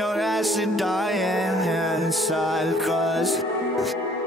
acid dying inside Cause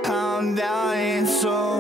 I'm dying so.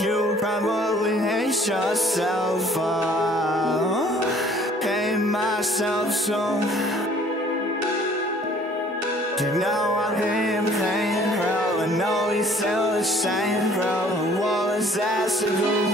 You probably hate yourself I hate myself so. You know I've been playing, bro I know you feel the same, bro. What was that to do?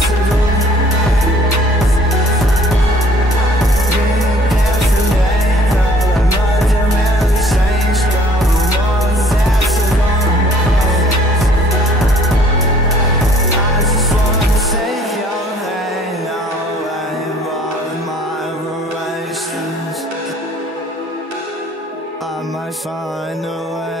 I might find a way